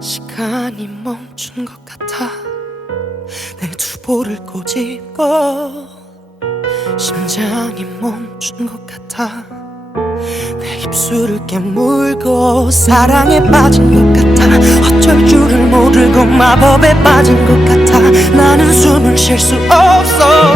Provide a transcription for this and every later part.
시간이 멈춘 것 같아. 내 주보를 꼬집어 심장이 멈춘 것 같아. 내 입술을 깨물고 사랑에 빠진 것 같아. 어쩔 줄을 모르고 마법에 빠진 것 같아. 나는 숨을 쉴 수 없어.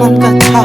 것만 같아.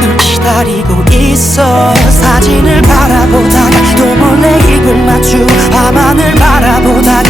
널 기다리고 있어. 사진을 바라보다가 또 몰래 입을 맞추. 밤하늘 바라보다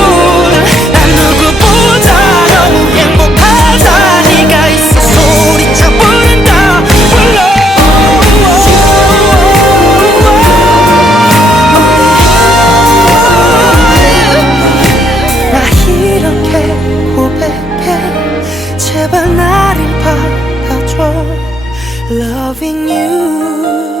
loving you.